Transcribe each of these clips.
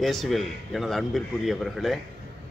இயேசுவில் எனது அன்பிற்குரியவர்களே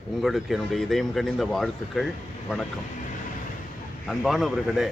உங்களுக்கு என்னுடைய இதயம் கனிந்த வாழ்த்துக்கள் வணக்கம். அன்பானவர்களே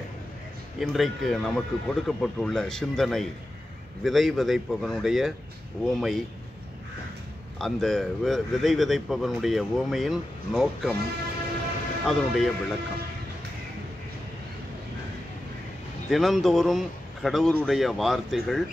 இன்றைக்கு நமக்கு கொடுக்கப்பட்டுள்ள சிந்தனை விதை விதைப்பவனுடைய ஓமை அந்த வி- விதை விதைப்பவனுடைய ஓமையின் நோக்கம் அதனுடைய விளக்கம். தினந்தோறும் கடவுளுடைய வார்த்தைகள்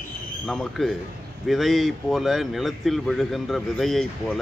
நமக்கு விதையைப் போல நிலத்தில் விழுகின்ற விதையைப் போல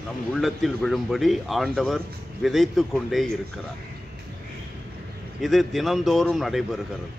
நம் உள்ளத்தில் விழும்படி ஆண்டவர் விதைத்து கொண்டே இருக்கிறார். இது தினந்தோறும் நடைபெறுகிறது.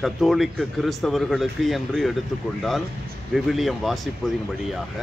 கத்தோலிக்க கிறிஸ்தவர்களுக்கு என்று எடுத்துக்கொண்டால் விவிலியம் வாசிப்பதின் வழியாக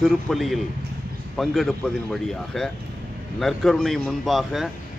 திருப்பலியில் பங்கெடுப்பதின் வழியாக நற்கருணை முன்பாக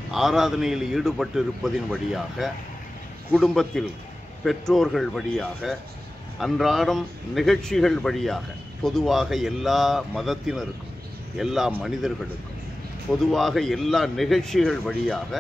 ஆராதனையில் ஈடுபட்டிருப்பதின் வழியாக குடும்பத்தில் பெற்றோர்கள் வழியாக அன்றாடம் நிகழ்ச்சிகள் வழியாக பொதுவாக எல்லா மதத்தினருக்கும் எல்லா மனிதர்களுக்கும் பொதுவாக எல்லா நிகழ்ச்சிகள் வழியாக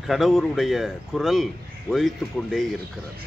கடவுளுடைய குரல் ஒலித்து கொண்டே இருக்கிறது.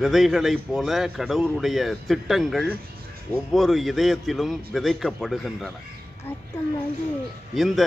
விதைகளைப் போல கடவுளுடைய திட்டங்கள் ஒவ்வொரு இதயத்திலும் விதைக்கப்படுகின்றன. இந்த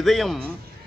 இதயம்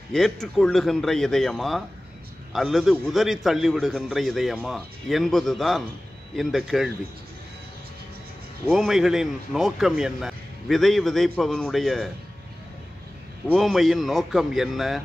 ஏற்றுக்கொள்ளுகின்ற இதயமா? அல்லது உதறி தள்ளிவிடுகின்ற இதயமா என்பதுதான் இந்த கேள்வி. ஓமைகளின் நோக்கம் என்ன? விதை விதைப்பவனுடைய ஓமையின் நோக்கம் என்ன?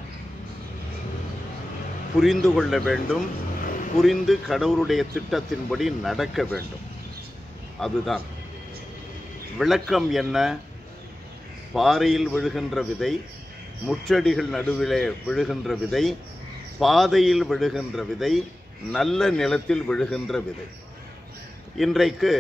புரிந்து கொள்ள வேண்டும். புரிந்து கடவுளுடைய திட்டத்தின்படி நடக்க வேண்டும். அதுதான். விளக்கம் என்ன? பாறையில் விழுகின்ற விதை முற்றடிகள் நடுவிலே விழுகின்ற விதை பாதையில் விழுகின்ற விதை நல்ல நிலத்தில் விழுகின்ற விதை. இன்றைக்கு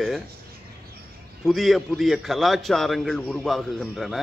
புதிய புதிய கலாச்சாரங்கள் உருவாகுகின்றன.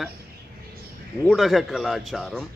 ஊடக கலாச்சாரம்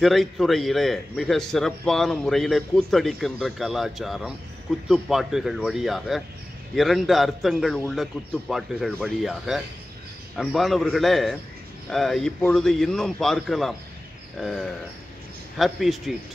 திரைத்துறையிலே மிக சிறப்பான முறையிலே கூத்தடிக்கின்ற கலாச்சாரம் குத்துப்பாட்டுகள் வழியாக இரண்டு அர்த்தங்கள் உள்ள குத்துப்பாட்டுகள் வழியாக. அன்பானவர்களே இப்பொழுது இன்னும் பார்க்கலாம். ஹாப்பி ஸ்ட்ரீட்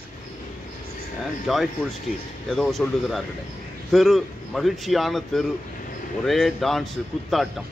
ஜாய்ஃபுல் ஸ்ட்ரீட் ஏதோ சொல்லுகிறார்களே. தெரு மகிழ்ச்சியான தெரு ஒரே டான்ஸு குத்தாட்டம்.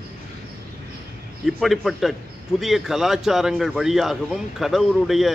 இப்படிப்பட்ட புதிய கலாச்சாரங்கள் வழியாகவும் கடவுளுடைய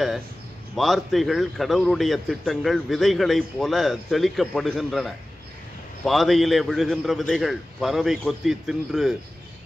வார்த்தைகள் கடவுளுடைய திட்டங்கள் விதைகளைப் போல தெளிக்கப்படுகின்றன. பாதையிலே விழுகின்ற விதைகள் பறவை கொத்தி தின்று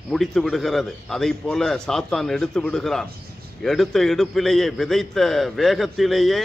முடித்து விடுகிறது. அதை போல சாத்தான் எடுத்து விடுகிறான். எடுத்த எடுப்பிலேயே விதைத்த வேகத்திலேயே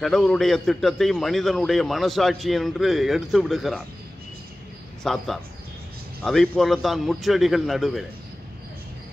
கடவுளுடைய திட்டத்தை மனிதனுடைய மனசாட்சி என்று எடுத்து விடுகிறான் சாத்தான். அதைப் போலத்தான் முச்செடிகள் நடுவே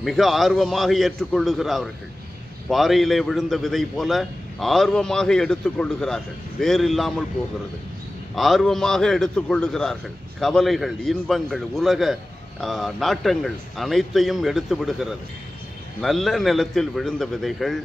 மிக ஆர்வமாக ஏற்றுக்கொள்ளுகிறார்கள். பாறையிலே விழுந்த விதை போல ஆர்வமாக எடுத்துக்கொள்ளுகிறார்கள். வேறு இல்லாமல் போகிறது. ஆர்வமாக எடுத்துக்கொள்ளுகிறார்கள். கவலைகள் இன்பங்கள் உலக நாட்டங்கள் அனைத்தையும் எடுத்து விடுகிறது. நல்ல நிலத்தில் விழுந்த விதைகள்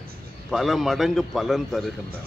பல மடங்கு பலன் தருகின்றன.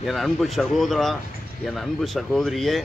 என் அன்பு சகோதரா என் அன்பு சகோதரியே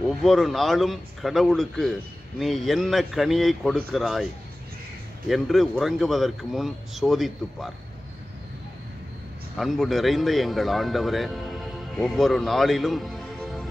ஒவ்வொரு நாளும் கடவுளுக்கு நீ என்ன கனியை கொடுக்கிறாய் என்று உறங்குவதற்கு முன் சோதித்துப்பார் அன்பு நிறைந்த எங்கள் ஆண்டவரே ஒவ்வொரு நாளிலும்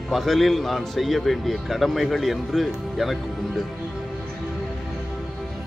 பகலில் நான் செய்ய வேண்டிய கடமைகள் என்று எனக்கு உண்டு.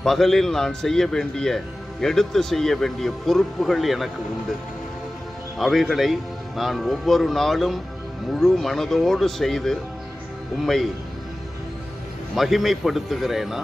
பகலில் நான் செய்ய வேண்டிய எடுத்து செய்ய வேண்டிய பொறுப்புகள் எனக்கு உண்டு. அவைகளை நான் ஒவ்வொரு நாளும் முழு மனதோடு செய்து உம்மை மகிமைப்படுத்துகிறேனா?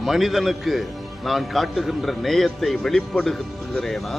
மனிதனுக்கு நான் காட்டுகின்ற நேயத்தை வெளிப்படுத்துகிறேனா?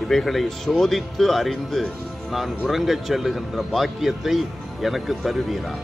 இவைகளை சோதித்து அறிந்து நான் உறங்கச் செல்லுகின்ற பாக்கியத்தை எனக்கு தருவீரா?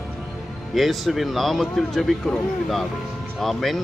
இயேசுவின் நாமத்தில் ஜெபிக்கிறோம் பிதாவே. ஆமென்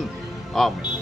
ஆமென்.